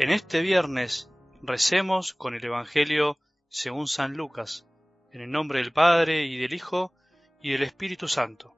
En este viernes recemos con el Evangelio según San Lucas, en el nombre del Padre y del Hijo y del Espíritu Santo.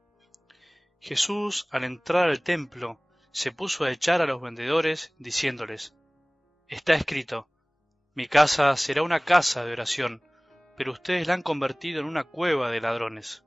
Jesús, al entrar al templo, se puso a echar a los vendedores, diciéndoles, Está escrito, mi casa será una casa de oración, pero ustedes la han convertido en una cueva de ladrones.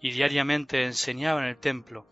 Y diariamente enseñaba en el templo.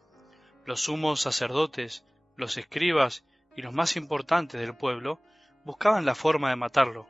Los sumos sacerdotes, los escribas y los más importantes del pueblo buscaban la forma de matarlo,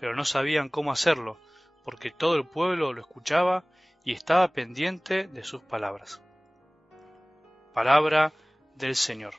pero no sabían cómo hacerlo, porque todo el pueblo lo escuchaba y estaba pendiente de sus palabras. Palabra del Señor.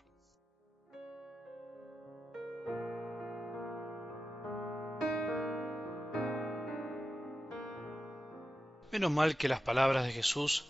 Menos mal que las palabras de Jesús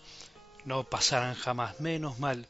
no pasarán jamás, menos mal.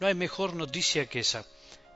No hay mejor noticia que esa.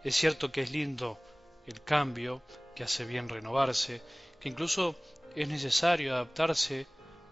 Es cierto que es lindo el cambio, que hace bien renovarse, que incluso es necesario adaptarse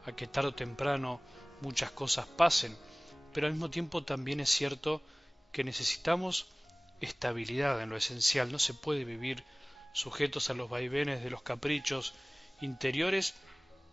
a que tarde o temprano muchas cosas pasen, pero al mismo tiempo también es cierto que necesitamos estabilidad en lo esencial, no se puede vivir sujetos a los vaivenes de los caprichos interiores,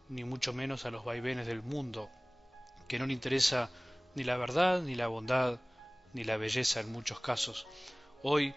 ni mucho menos a los vaivenes del mundo, que no le interesa ni la verdad, ni la bondad, ni la belleza en muchos casos. Hoy,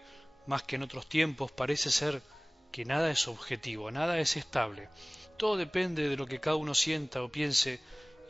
más que en otros tiempos, parece ser que nada es objetivo, nada es estable. Todo depende de lo que cada uno sienta o piense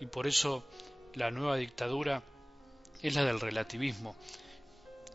y por eso la nueva dictadura es la del relativismo.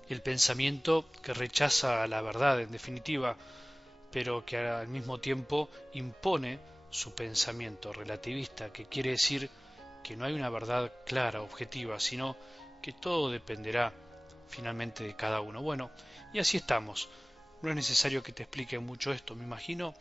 El pensamiento que rechaza la verdad, en definitiva, pero que al mismo tiempo impone su pensamiento relativista, que quiere decir que no hay una verdad clara, objetiva, sino que todo dependerá finalmente de cada uno. Bueno, y así estamos. No es necesario que te explique mucho esto, me imagino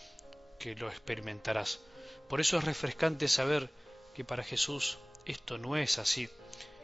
que lo experimentarás. Por eso es refrescante saber que para Jesús esto no es así,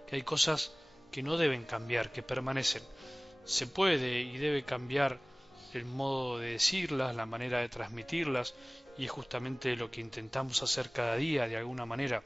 que hay cosas que no deben cambiar, que permanecen. Se puede y debe cambiar el modo de decirlas, la manera de transmitirlas, y es justamente lo que intentamos hacer cada día de alguna manera,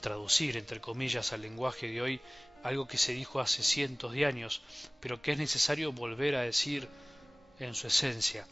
traducir entre comillas al lenguaje de hoy algo que se dijo hace cientos de años, pero que es necesario volver a decir en su esencia.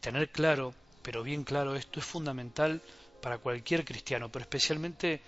Tener claro, pero bien claro, esto es fundamental para cualquier cristiano, pero especialmente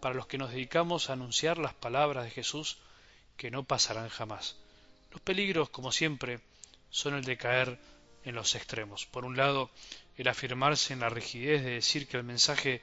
para los que nos dedicamos a anunciar las palabras de Jesús que no pasarán jamás. Los peligros, como siempre, son el de caer en los extremos. Por un lado, el afirmarse en la rigidez de decir que el mensaje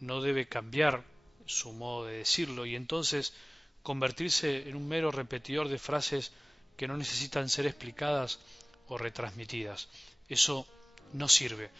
no debe cambiar su modo de decirlo y entonces convertirse en un mero repetidor de frases que no necesitan ser explicadas o retransmitidas. Eso no sirve.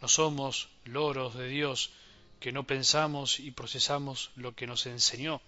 No somos loros de Dios que no pensamos y procesamos lo que nos enseñó.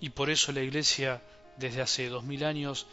Y por eso la Iglesia, desde hace dos mil años,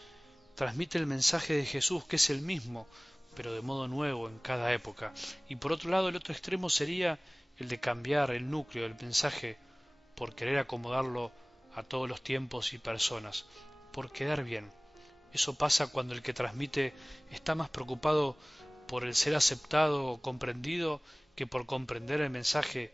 transmite el mensaje de Jesús, que es el mismo, pero de modo nuevo en cada época. Y por otro lado, el otro extremo sería el de cambiar el núcleo del mensaje por querer acomodarlo a todos los tiempos y personas, por quedar bien. Eso pasa cuando el que transmite está más preocupado por el ser aceptado o comprendido que por comprender el mensaje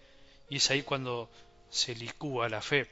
y es ahí cuando se licúa la fe,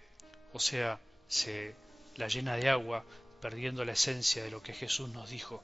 o sea, se la llena de agua, perdiendo la esencia de lo que Jesús nos dijo.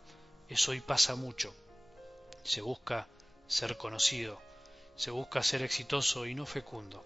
Eso hoy pasa mucho. Se busca ser conocido, se busca ser exitoso y no fecundo.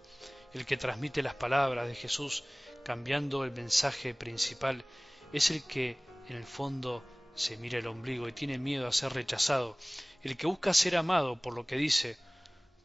El que transmite las palabras de Jesús cambiando el mensaje principal, es el que en el fondo se mira el ombligo y tiene miedo a ser rechazado, el que busca ser amado por lo que dice,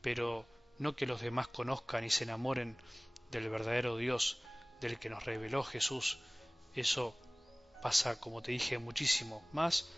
pero no que los demás conozcan y se enamoren del verdadero Dios, del que nos reveló Jesús. Eso pasa, como te dije, muchísimo más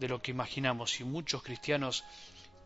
de lo que imaginamos y muchos cristianos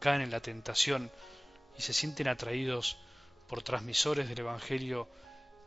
caen en la tentación y se sienten atraídos por transmisores del Evangelio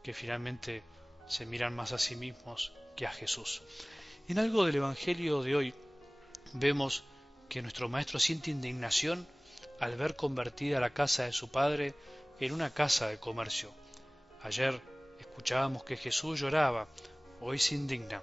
que finalmente se miran más a sí mismos que a Jesús. En algo del Evangelio de hoy vemos que nuestro Maestro siente indignación al ver convertida la casa de su Padre en una casa de comercio. Ayer escuchábamos que Jesús lloraba, hoy se indigna.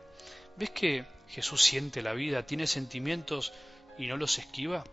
¿Ves que Jesús siente la vida, tiene sentimientos y no los esquiva?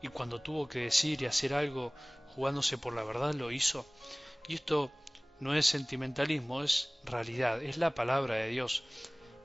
Y cuando tuvo que decir y hacer algo jugándose por la verdad lo hizo. Y esto no es sentimentalismo, es realidad, es la palabra de Dios.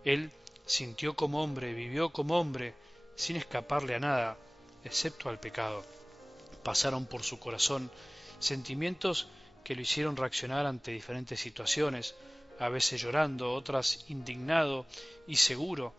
Él sintió como hombre, vivió como hombre, sin escaparle a nada, excepto al pecado. pasaron por su corazón sentimientos que lo hicieron reaccionar ante diferentes situaciones, a veces llorando, otras indignado y seguro,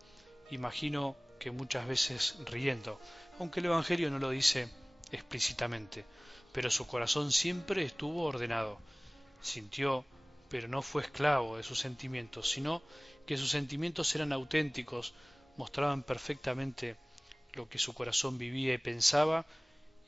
imagino que muchas veces riendo, aunque el Evangelio no lo dice explícitamente, pero su corazón siempre estuvo ordenado. Sintió, pero no fue esclavo de sus sentimientos, sino que sus sentimientos eran auténticos, mostraban perfectamente lo que su corazón vivía y pensaba,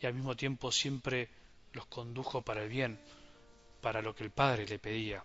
y al mismo tiempo siempre los condujo para el bien, para lo que el Padre le pedía.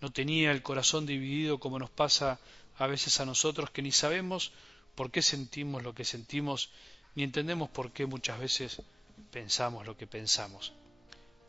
No tenía el corazón dividido como nos pasa a veces a nosotros que ni sabemos por qué sentimos lo que sentimos, ni entendemos por qué muchas veces pensamos lo que pensamos.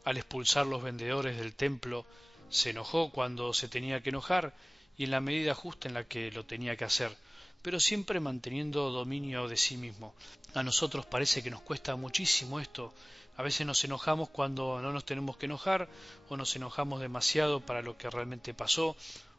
Al expulsar los vendedores del templo, se enojó cuando se tenía que enojar y en la medida justa en la que lo tenía que hacer, pero siempre manteniendo dominio de sí mismo. A nosotros parece que nos cuesta muchísimo esto. A veces nos enojamos cuando no nos tenemos que enojar, o nos enojamos demasiado para lo que realmente pasó,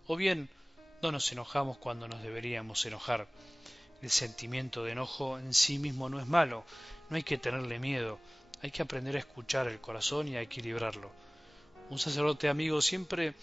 o bien no nos enojamos cuando nos deberíamos enojar. El sentimiento de enojo en sí mismo no es malo, no hay que tenerle miedo, hay que aprender a escuchar el corazón y a equilibrarlo. Un sacerdote amigo siempre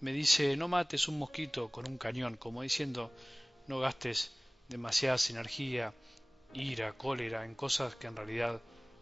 me dice no mates un mosquito con un cañón, como diciendo no gastes demasiada energía, ira, cólera en cosas que en realidad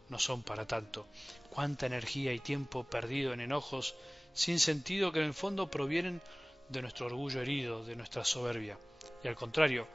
no son para tanto. Cuánta energía y tiempo perdido en enojos sin sentido que en el fondo provienen de nuestro orgullo herido, de nuestra soberbia. Y al contrario,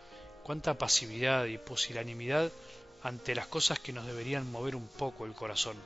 cuánta pasividad y pusilanimidad ante las cosas que nos deberían mover un poco el corazón.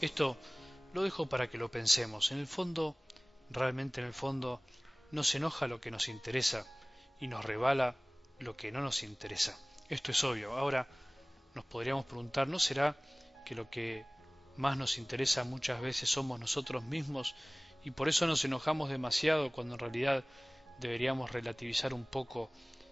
Esto lo dejo para que lo pensemos. En el fondo, realmente en el fondo, nos enoja lo que nos interesa, y nos rebala lo que no nos interesa. Esto es obvio. Ahora nos podríamos preguntar, ¿no será que lo que más nos interesa muchas veces somos nosotros mismos y por eso nos enojamos demasiado cuando en realidad deberíamos relativizar un poco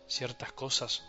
ciertas cosas?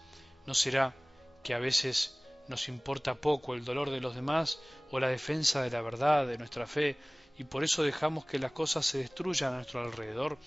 ¿No será que a veces nos importa poco el dolor de los demás o la defensa de la verdad, de nuestra fe, y por eso dejamos que las cosas se destruyan a nuestro alrededor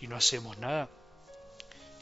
y no hacemos nada?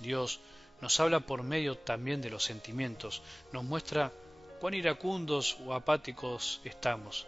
Dios nos habla por medio también de los sentimientos, nos muestra cuán iracundos o apáticos estamos,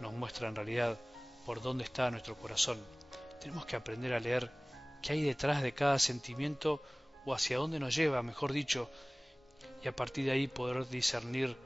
nos muestra en realidad por dónde está nuestro corazón. Tenemos que aprender a leer qué hay detrás de cada sentimiento o hacia dónde nos lleva, mejor dicho, y a partir de ahí poder discernir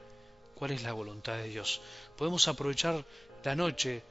cuál es la voluntad de Dios. Podemos aprovechar la noche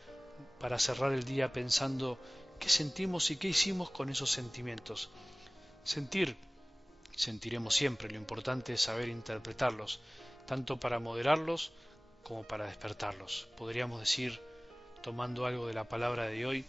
para cerrar el día pensando qué sentimos y qué hicimos con esos sentimientos. Sentir, sentiremos siempre, lo importante es saber interpretarlos, tanto para moderarlos como para despertarlos. Podríamos decir, tomando algo de la palabra de hoy,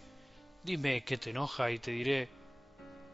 dime qué te enoja y te diré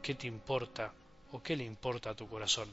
qué te importa o qué le importa a tu corazón.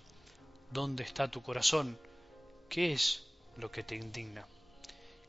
¿Dónde está tu corazón? ¿Qué es lo que te indigna?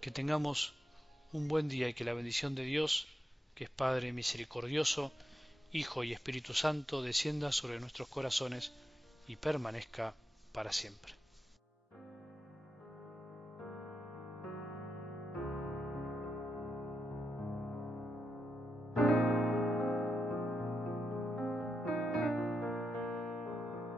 Que tengamos un buen día y que la bendición de Dios, que es Padre misericordioso, Hijo y Espíritu Santo, descienda sobre nuestros corazones y permanezca para siempre.